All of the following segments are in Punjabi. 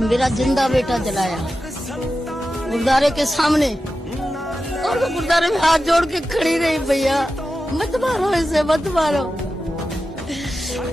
मेरा जिंदा बेटा जलाया गुरुद्वारे के सामने और मैं गुरुद्वारे में हाथ जोड़ के खड़ी रही भैया मत मारो इसे मत मारो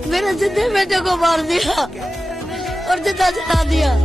मेरे जिंदे बेटे को मार दिया और जिंदा जला दिया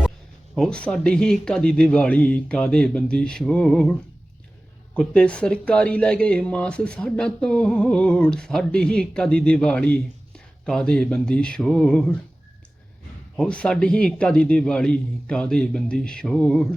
ਉਹ ਸਾਡੀ ਹੀ ਕਾਦੀ ਦੀਵਾਲੀ ਕਾਦੇ ਬੰਦੀ ਛੋੜ ਕੁੱਤੇ ਸਰਕਾਰੀ ਲੈ ਗਏ ਮਾਸ ਸਾਡਾ ਤੋੜ ਸਾਡੀ ਹੀ ਕਾਦੀ ਦੀਵਾਲੀ ਕਾਦੇ ਬੰਦੀ ਛੋੜ ਹੋ ਸਾਡੀ ਹੀ ਕਾਦੀ ਦੀਵਾਲੀ, ਕਾਦੇ ਬੰਦੀ ਛੋੜ।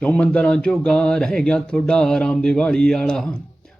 ਕਿਉਂ ਮੰਦਰਾਂ ਜੋਗਾ ਰਹਿ ਗਿਆ ਤੁਹਾਡਾ ਆਰਾਮ ਦੀਵਾਲੀ ਵਾਲਾ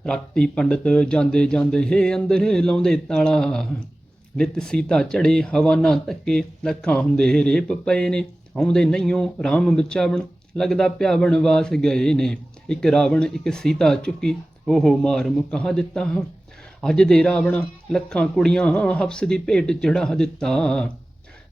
ਰਾਤੀ ਪੰਡਤ ਜਾਂਦੇ ਜਾਂਦੇ ਹੇ ਅੰਦਰ ਲਾਉਂਦੇ ਤਾਲਾ। ਨਿਤ ਸੀਤਾ ਚੜੇ ਹਵਾਨਾ ਤੱਕੇ ਲੱਖਾਂ ਹੁੰਦੇ ਰੇਪ ਪਏ ਨੇ। ਆਉਂਦੇ ਨਹੀਂਓ ਰਾਮ ਬਚਾਵਣ ਲੱਗਦਾ ਪਿਆ ਬਣਵਾਸ ਗਏ ਨੇ। ਇੱਕ ਰਾਵਣ, ਇੱਕ ਸੀਤਾ ਚੁੱਕੀ, ਉਹ ਮਾਰ ਮੁਕਾ ਦਿੱਤਾ। ਅੱਜ ਦੇ ਰਾਵਣਾ, ਲੱਖਾਂ ਕੁੜੀਆਂ ਹਫਸ ਦੀ ਭੇਟ ਚੜਾ ਦਿੱਤਾ।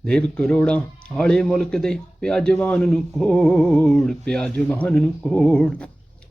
ਦੇਵ ਕਰੋੜਾਂ ਆਲੇ ਮੁਲਕ ਦੇ ਪਿਆ ਜਵਾਨ ਨੂੰ ਕੋੜ ਪਿਆ ਜਵਾਨ ਨੂੰ ਕੋੜ।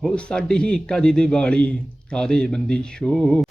ਹੋ ਸਾਡੀ ਹੀ ਕਾਦੀ ਦੀਵਾਲੀ ਕਾਦੇ ਬੰਦੀ ਛੋੜ।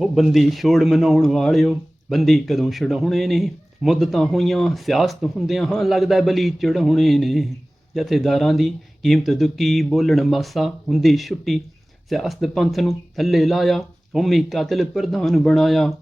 ਉਹ ਬੰਦੀ ਛੋੜ ਮਨਾਉਣ ਵਾਲਿਓ, ਬੰਦੀ ਕਦੋਂ ਛਡਾਉਣੇ ਨੇ? ਮੁੱਦਤਾਂ ਹੋਈਆਂ, ਸਿਆਸਤ ਹੁੰਦਿਆਂ ਹਾਂ ਲੱਗਦਾ ਬਲੀ ਚੜਾਉਣੇ ਨੇ। ਜਥੇਦਾਰਾਂ ਦੀ ਕੀਮਤ ਦੁੱਕੀ, ਬੋਲਣ ਮਾਸਾ ਹੁੰਦੀ ਛੁੱਟੀ। ਸਿਆਸਤ ਪੰਥ ਨੂੰ ਥੱਲੇ ਲਾਇਆ ਕੌਮੀ ਕਾਤਲ ਪ੍ਰਧਾਨ ਬਣਾਇਆ।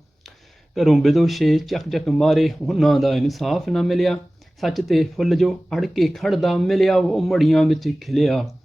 ਘਰੋਂ ਵਿਦੋਸ਼ੇ ਚੱਕ ਚੱਕ ਮਾਰੇ, ਉਹਨਾਂ ਦਾ ਇਨਸਾਫ ਨਾ ਮਿਲਿਆ। ਸੱਚ ਤੇ ਫੁੱਲ ਜੋ ਅੜ ਕੇ ਖੜਦਾ ਮਿਲਿਆ, ਉਹ ਮੜੀਆਂ ਵਿੱਚ ਖਿਲਿਆ।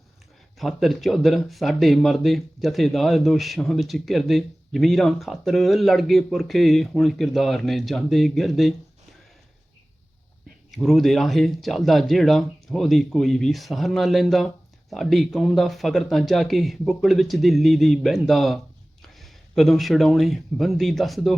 ਖਾਤਰ ਚੌਧਰ ਸਾਡੇ ਮਰਦੇ, ਜਥੇਦਾਰ ਦੋਸ਼ਾਂ ਵਿੱਚ ਘਿਰਦੇ। ਜ਼ਮੀਰਾਂ ਖਾਤਰ ਲੜ ਗਏ ਪੁਰਖੇ, ਹੁਣ ਕਿਰਦਾਰ ਨੇ ਜਾਂਦੇ ਗਿਰਦੇ। ਗੁਰੂ ਦੇ ਰਾਹੇ ਚੱਲਦਾ ਜਿਹੜਾ, ਉਹਦੀ ਕੋਈ ਵੀ ਸਾਰ ਨਾ ਲੈਂਦਾ। ਸਾਡੀ ਕੌਮ ਦਾ ਫਕਰ ਤਾਂ ਜਾ ਕੇ ਬੁੱਕਲ ਵਿੱਚ ਦਿੱਲੀ ਦੀ ਬਹਿੰਦਾ। ਕਦੋਂ ਛਡਾਉਣੇ ਬੰਦੀ ਦੱਸ ਦੋ?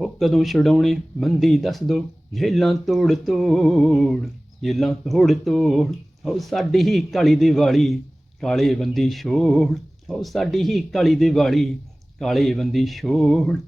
ਹੋ ਕਦੋਂ ਛਡਾਉਣੇ ਬੰਦੀ ਦੱਸ ਦੋ? ਜੇਲਾਂ ਤੋੜ ਤੋੜ, ਜੇਲਾਂ ਤੋੜ ਤੋੜ। ਹੋ ਸਾਡੀ ਹੀ ਕਾਲੀ ਦੀਵਾਲੀ, ਕਾਲੇ ਬੰਦੀ ਛੋੜ। ਹੋ ਸਾਡੀ ਹੀ ਕਾਲੀ ਦੀਵਾਲੀ, ਕਾਲੇ ਬੰਦੀ ਛੋੜ।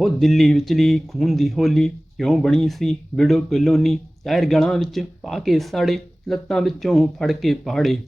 ਉਹ ਦਿੱਲੀ ਵਿਚਲੀ ਖੂਨ ਦੀ ਹੋਲੀ ਕਿਉਂ ਬਣੀ ਸੀ? ਬਿੜੋ ਕਲੋਨੀ ਟਾਇਰ ਗਲਾਂ ਵਿੱਚ ਪਾ ਕੇ ਸਾੜੇ, ਲੱਤਾਂ ਵਿੱਚੋਂ ਫੜ ਕੇ ਪਾੜੇ।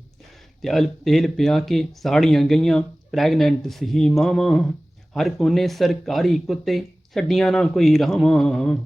ਤੇਲ ਤੇਲ ਪਿਆ ਕੇ ਸਾੜੀਆਂ ਗਈਆਂ ਪ੍ਰੈਗਨੈਂਟ ਸੀ ਮਾਵਾਂ, ਹਰ ਕੋਨੇ ਸਰਕਾਰੀ ਕੁੱਤੇ ਛੱਡੀਆਂ ਨਾ ਕੋਈ ਰਾਵਾਂ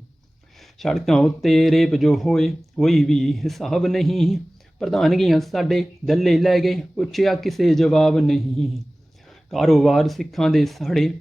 ਸੜਕਾਂ ਉੱਤੇ ਰੇਪ ਜੋ ਹੋਏ, ਕੋਈ ਵੀ ਹਿਸਾਬ ਨਹੀਂ। ਪ੍ਰਧਾਨਗੀਆਂ ਸਾਡੇ ਦੱਲੇ ਲੈ ਗਏ, ਪੁੱਛਿਆ ਕਿਸੇ ਜਵਾਬ ਨਹੀਂ। ਕਾਰੋਬਾਰ ਸਿੱਖਾਂ ਦੇ ਸਾੜੇ,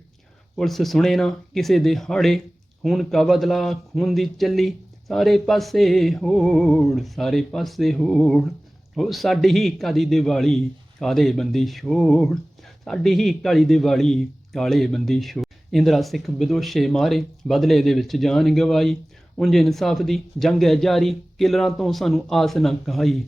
ਪੁਲਿਸ ਸੁਣੇ ਨਾ ਕਿਸੇ ਦੇ ਹਾੜੇ। ਖੂਨ ਕਾ ਬਦਲਾ, ਖੂਨ ਦੀ ਚੱਲੀ, ਸਾਰੇ ਪਾਸੇ ਹੋੜ, ਸਾਰੇ ਪਾਸੇ ਹੋੜ। ਉਹ ਸਾਡੀ ਹੀ ਕਾਦੀ ਦੀਵਾਲੀ। ਕਾਦੇ ਬੰਦੀ ਛੋੜ, ਸਾਡੀ ਹੀ ਕਾਲੀ ਦੀਵਾਲੀ, ਕਾਲੇ ਬੰਦੀ ਛੋੜ। ਇੰਦਰਾ ਸਿੱਖ ਵਿਦੋਸ਼ੇ ਮਾਰੇ, ਬਦਲੇ ਦੇ ਵਿੱਚ ਜਾਨ ਗਵਾਈ। ਉਂਝ ਇਨਸਾਫ ਦੀ ਜੰਗ ਹੈ ਜਾਰੀ, ਕਿਲਰਾਂ ਤੋਂ ਸਾਨੂੰ ਆਸ ਨਾ ਕਹਾਈ।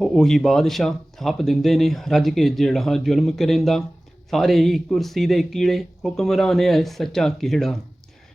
ਉਹ ਉਹੀ ਬਾਦਸ਼ਾਹ, ਥਾਪ ਦਿੰਦੇ ਨੇ, ਰੱਜ ਕੇ ਜਿਹੜਾ ਜ਼ੁਲਮ ਕਰੇਂਦਾ। ਸਾਰੇ ਹੀ ਕੁਰਸੀ ਦੇ ਕੀੜੇ, ਹੁਕਮਰਾਨ ਐ ਸੱਚਾ ਕਿਹੜਾ।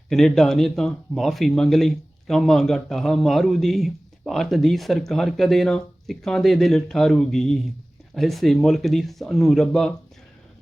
ਕੈਨੇਡਾ ਨੇ ਤਾਂ ਮਾਫੀ ਮੰਗ ਲਈ, ਕਾਮਾ ਘਾਟਾ ਮਾਰੂ ਦੀ। ਭਾਰਤ ਦੀ ਸਰਕਾਰ ਕਦੇ ਨਾ ਸਿੱਖਾਂ ਦੇ ਦਿਲ ਠਾਰੂਗੀ। ਐਸੇ ਮੁਲਕ ਦੀ ਸਾਨੂੰ ਰੱਬਾ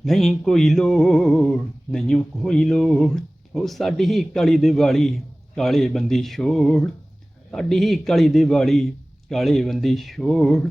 ਨਹੀਂ ਕੋਈ ਲੋੜ ਨਹੀਂ ਕੋਈ ਲੋੜ ਉਹ ਸਾਡੀ ਹੀ ਕਾਲੀ ਦੀਵਾਲੀ ਕਾਲੇ ਬੰਦੀ ਛੋੜ ਸਾਡੀ ਹੀ ਕਾਲੀ ਦੀਵਾਲੀ ਕਾਲੇ ਬੰਦੀ ਛੋੜ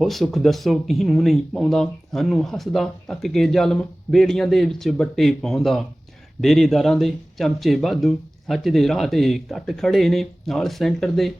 ਹੋ ਸੁਖ ਦੱਸੋ ਕਿਹਨੂੰ ਨਹੀਂ ਪਾਉਂਦਾ ਸਾਨੂੰ ਹੱਸਦਾ ਤੱਕ ਕੇ ਜਲਮ ਬੇੜੀਆਂ ਦੇ ਵਿੱਚ ਬੱਟੇ ਪਾਉਂਦਾ ਡੇਰੇਦਾਰਾਂ ਦੇ ਚਮਚੇ ਬਾਦੂ ਸੱਚ ਦੇ ਰਾਹ ਤੇ ਕੱਟ ਖੜੇ ਨੇ ਨਾਲ ਸੈਂਟਰ ਦੇ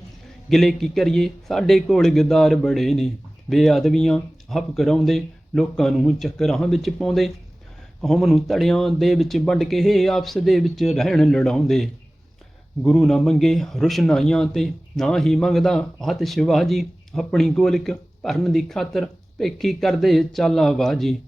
ਗਿਲੇ ਕੀ ਕਰੀਏ ਸਾਡੇ ਕੋਲ ਗਦਾਰ ਬੜੇ ਨੇ ਬੇਅਦਬੀਆਂ ਹੱਪ ਕਰਾਉਂਦੇ, ਲੋਕਾਂ ਨੂੰ ਚੱਕਰਾਂ ਵਿੱਚ ਪਾਉਂਦੇ। ਕੌਮ ਨੂੰ ਤੜਿਆਂ ਦੇ ਵਿੱਚ ਵੰਡ ਕੇ ਹੇ ਆਪਸ ਦੇ ਵਿੱਚ ਰਹਿਣ ਲੜਾਉਂਦੇ। ਗੁਰੂ ਨਾ ਮੰਗੇ ਰੁਸ਼ਨਾਈਆਂ ਤੇ, ਨਾ ਹੀ ਮੰਗਦਾ ਆਤਿਸ਼ਬਾਜੀ। ਆਪਣੀ ਗੋਲਕ ਭਰਨ ਦੀ ਖਾਤਰ ਪੇਖੀ ਕਰਦੇ ਚਾਲਾ ਬਾਜੀ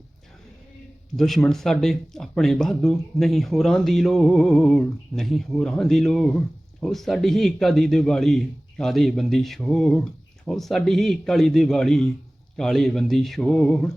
ਦੁਸ਼ਮਣ ਸਾਡੇ ਆਪਣੇ ਬਾਦੂ ਨਹੀਂ ਹੋਰਾਂ ਦੀ ਲੋੜ, ਨਹੀਂ ਹੋਰਾਂ ਦੀ ਲੋੜ। ਉਹ ਸਾਡੀ ਹੀ ਕਾਦੀ ਦੀਵਾਲੀ, ਕਾਦੇ ਬੰਦੀ ਛੋੜ। ਉਹ ਸਾਡੀ ਹੀ ਕਾਲੀ ਦੀਵਾਲੀ, ਕਾਲੇ ਬੰਦੀ ਛੋੜ,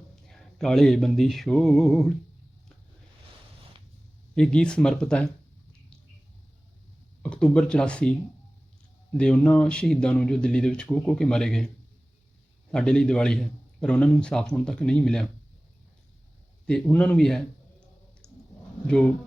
ਕਾਲੇ ਬੰਦੀ ਛੋੜ। ਇਹ ਗੀਤ ਸਮਰਪਿਤ ਹੈ। ਅਕਤੂਬਰ 84 ਦੇ ਉਹਨਾਂ ਸ਼ਹੀਦਾਂ ਨੂੰ ਜੋ ਦਿੱਲੀ ਦੇ ਵਿੱਚ ਕੋਹ ਕੋਹ ਕੇ ਮਾਰੇ ਗਏ। ਸਾਡੇ ਲਈ ਦੀਵਾਲੀ ਹੈ, ਪਰ ਉਹਨਾਂ ਨੂੰ ਇਨਸਾਫ ਹੁਣ ਤੱਕ ਨਹੀਂ ਮਿਲਿਆ। ਤੇ ਉਹਨਾਂ ਨੂੰ ਵੀ ਹੈ, ਜੋ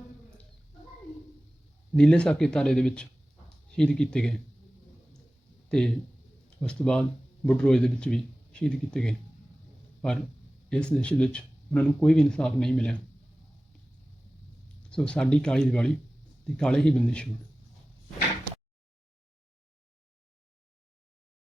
ਨੀਲੇ ਸਾਕੇ ਤਾਰੇ ਦੇ ਵਿੱਚ ਸ਼ਹੀਦ ਕੀਤੇ ਗਏ। ਤੇ ਉਸ ਤੋਂ ਬਾਅਦ ਬੁੱਡਰੋਏ ਦੇ ਵਿੱਚ ਵੀ ਸ਼ਹੀਦ ਕੀਤੇ ਗਏ। ਪਰ ਇਸ ਦੇਸ਼ ਵਿੱਚ ਉਹਨਾਂ ਨੂੰ ਕੋਈ ਵੀ ਇਨਸਾਫ ਨਹੀਂ ਮਿਲਿਆ। ਸੋ ਸਾਡੀ ਕਾਲੀ ਦੀਵਾਲੀ ਤੇ ਕਾਲੇ ਹੀ ਬੰਦੇ ਸ਼ੁਰੂ।